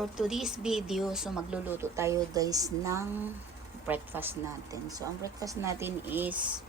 For today's video, so magluluto tayo guys ng breakfast natin. So, ang breakfast natin is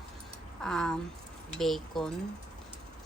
um, bacon.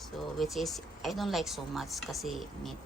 So, which is, I don't like so much kasi meat.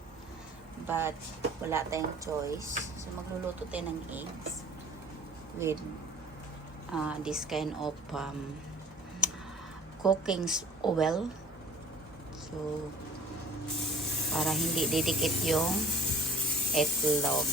But, wala tayong choice. So, magluluto tayo ng eggs with uh, this kind of um, cooking oil. So, para hindi didikit yung itlog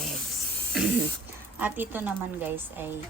eggs. At ito naman guys ay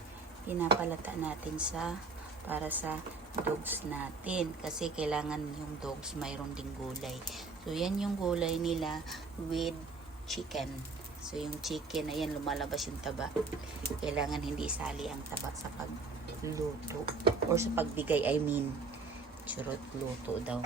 pinapalata natin sa para sa dogs natin kasi kailangan yung dogs mayroon ding gulay. So yan yung gulay nila with chicken. So yung chicken ayan lumalabas yung taba. Kailangan hindi sali ang taba sa pagluto or sa pagbigay I mean churot luto daw.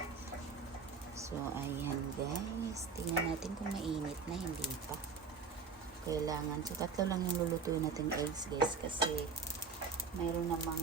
So, ayan guys. Tingnan natin kung mainit na, hindi pa. Kailangan. So, tatlo lang yung lulutuin natin eggs guys. Kasi, mayroon namang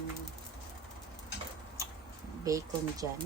bacon dyan.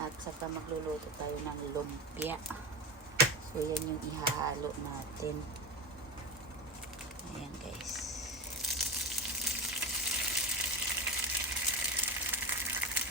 At saka magluluto tayo ng lumpia. So, yan yung ihahalo natin. Ayan guys.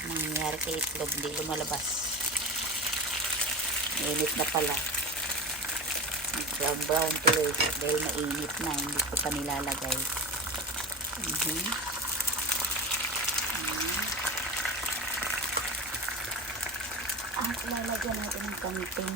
Nangyari kay itlog? Hindi lumalabas. Mainit na pala. Brown brown tuloy dahil mainit na. Hindi ko pa nilalagay. Mhm. Mhm. At lalagyan natin ng konting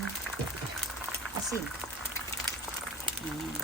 asin. Ayan.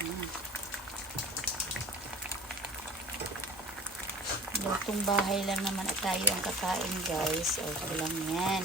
Ayan. Lutong bahay lang naman at tayo ang kakain guys. Okay lang yan.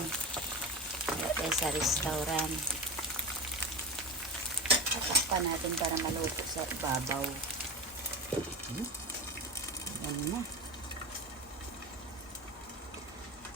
Wala tayo sa restaurant. Tatakpan natin para maluto sa ibabaw. Hmm? Yan na.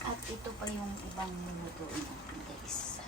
At ito pa yung ibang minutuin natin guys.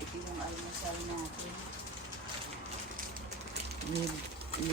Ito yung almusal natin.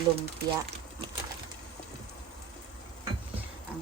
Lumpia ang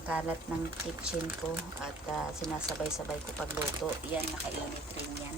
kalat ng kitchen ko at ah, sinasabay-sabay ko pagluto. Yan, nakainit rin yan.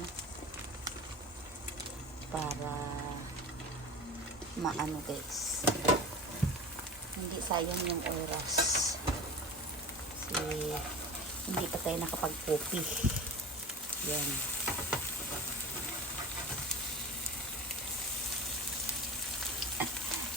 Para maano guys. Hindi sayang yung oras. Kasi hindi pa tayo nakapag-copy. Yan.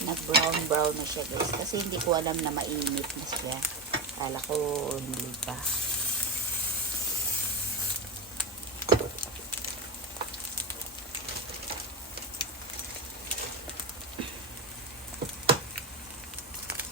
Nag-brown brown na siya guys. Kasi hindi ko alam na mainit na siya. Kala ko hindi pa.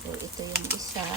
So, ito yung isa.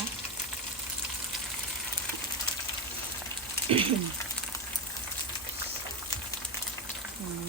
yung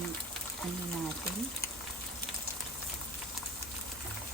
ano natin.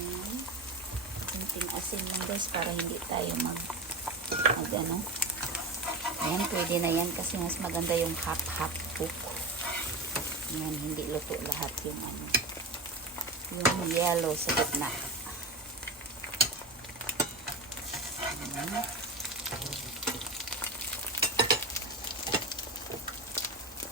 Yan. Kunting asin lang guys para hindi tayo mag mag ano. Ayan, pwede na yan kasi mas maganda yung half-half cook. Yan, hindi luto lahat yung ano. Yung yellow sa gitna. Ayan.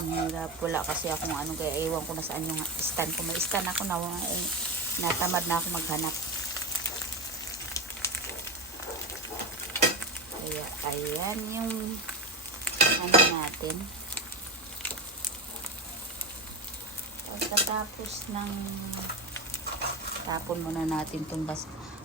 Ang hirap. Wala kasi akong ano kaya ewan ko na saan yung stand ko. May stand ako na eh, natamad na ako maghanap. Kaya ayan yung ano natin. Pagkatapos ng tapon muna natin itong bas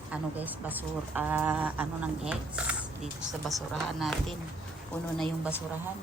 ano guys basura ah, ano ng eggs dito sa basurahan natin puno na yung basurahan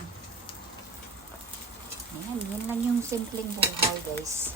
Ayan, yun lang yung simpleng buhay guys.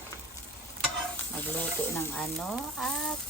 Magluto ng ano at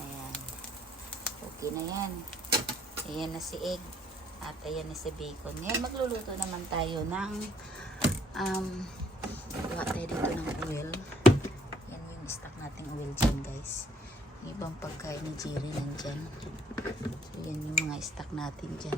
ayan. Okay na yan. Ayan na si egg at ayan na si bacon. Ngayon magluluto naman tayo ng um, gawa tayo dito ng oil. Yan yung stock nating oil dyan guys. Yung ibang pagkain ni Jerry nandyan. So yan yung mga stock natin dyan.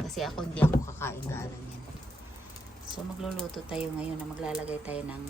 Kasi ako hindi ako kakain galang yan. So magluluto tayo ngayon na maglalagay tayo ng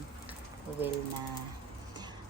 oil na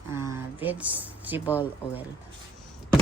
ah, vegetable oil.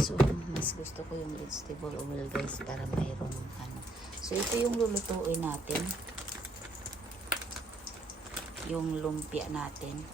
So, mas gusto ko yung vegetable oil guys para mayroong ano. So, ito yung lulutuin natin. Yung lumpia natin.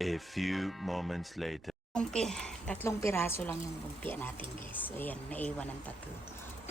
A few moments later. Tatlong, pi- tatlong piraso lang yung lumpia natin guys. So, ayan, naiwan ng tatlo.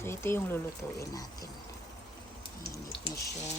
So, ito yung lulutuin natin. Init na siya.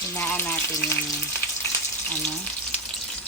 Hinaan natin yung ano.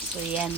So, yan.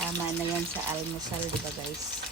Tama na yan sa almusal, di ba guys?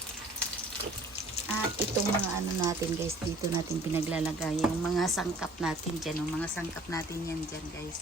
At itong mga ano natin guys, dito natin pinaglalagay. Yung mga sangkap natin dyan. Yung mga sangkap natin yan dyan guys.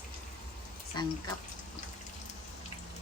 Sangkap.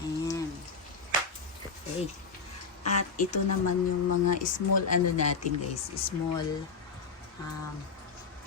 Ayan. Okay. At ito naman yung mga small ano natin guys. Small um,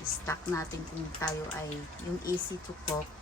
stock natin kung tayo ay yung easy to cook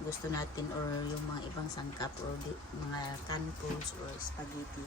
gusto natin or yung mga ibang sangkap or di, mga canned foods or spaghetti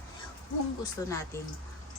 kung gusto natin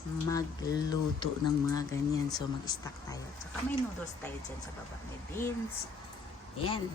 magluto ng mga ganyan so mag-stock tayo. Tsaka may noodles tayo dyan sa baba. May beans. Yan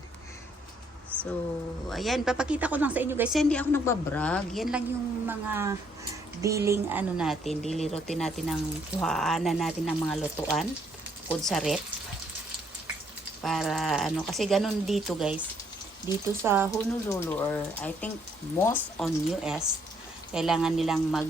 so ayan papakita ko lang sa inyo guys. Hindi ako nagbabrag. Yan lang yung mga dealing ano natin daily routine natin ng kuhaanan natin ng mga lutuan kung sa rep para ano kasi ganun dito guys dito sa Honolulu or I think most on US kailangan nilang mag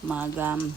mag um,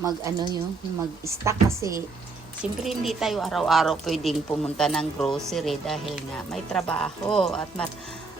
mag ano yung mag stock kasi siyempre hindi tayo araw-araw pwedeng pumunta ng grocery dahil nga may trabaho at mar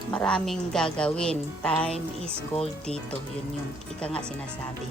maraming gagawin. Time is gold dito yun yung ika nga sinasabi.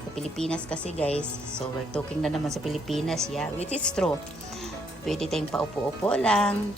Sa Pilipinas kasi guys so we're talking na naman sa Pilipinas yeah which is true. Pwede tayong paupo-upo lang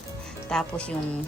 tapos yung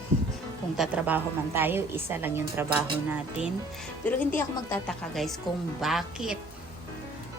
kung tatrabaho man tayo, isa lang yung trabaho natin. Pero hindi ako magtataka guys kung bakit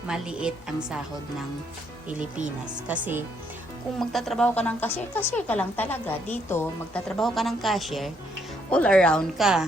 maliit ang sahod ng Pilipinas. Kasi kung magtatrabaho ka ng cashier, cashier ka lang talaga. Dito, magtatrabaho ka ng cashier, all around ka.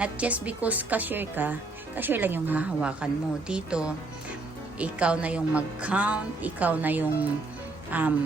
Not just because cashier ka, cashier lang yung hahawakan mo. Dito, ikaw na yung mag-count, ikaw na yung um,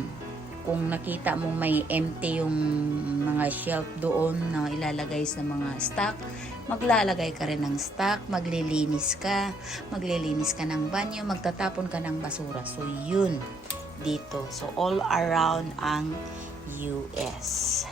kung nakita mo may empty yung mga shelf doon na ilalagay sa mga stock, maglalagay ka rin ng stock, maglilinis ka, maglilinis ka ng banyo, magtatapon ka ng basura. So, yun dito. So, all around ang US.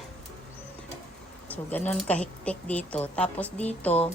So, ganun kahiktik dito. Tapos dito,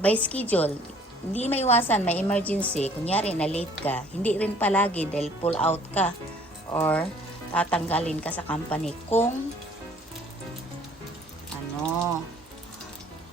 by schedule, hindi maiwasan, may emergency, kunyari na late ka, hindi rin palagi dahil pull out ka or tatanggalin ka sa company kung ano,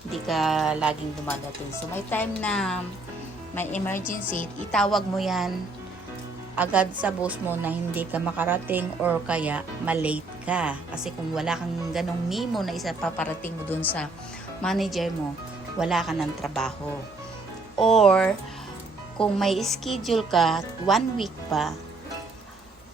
hindi ka laging dumadating. So may time na may emergency, itawag mo yan agad sa boss mo na hindi ka makarating or kaya malate ka. Kasi kung wala kang ganong memo na isa paparating mo dun sa manager mo, wala ka ng trabaho. Or, kung may schedule ka, one week pa,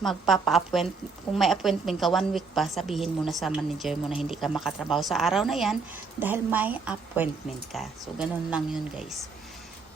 magpapa-appoint, kung may appointment ka one week pa, sabihin mo na sa manager mo na hindi ka makatrabaho sa araw na yan dahil may appointment ka. So, ganun lang yun guys.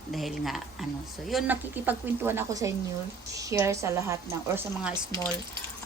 Dahil nga, ano, so yun, nakikipagkwentuhan ako sa inyo, share sa lahat ng, or sa mga small,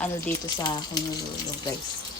ano dito sa Honolulu guys.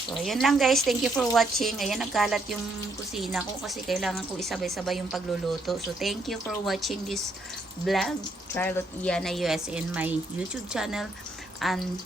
So, ayan lang guys. Thank you for watching. Ayan, nagkalat yung kusina ko kasi kailangan ko isabay-sabay yung pagluluto. So, thank you for watching this vlog. Charlotte Iana US in my YouTube channel. And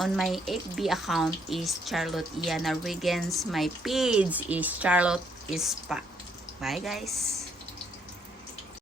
on my FB account is Charlotte Iana Riggins. My page is Charlotte Ispa. Bye guys!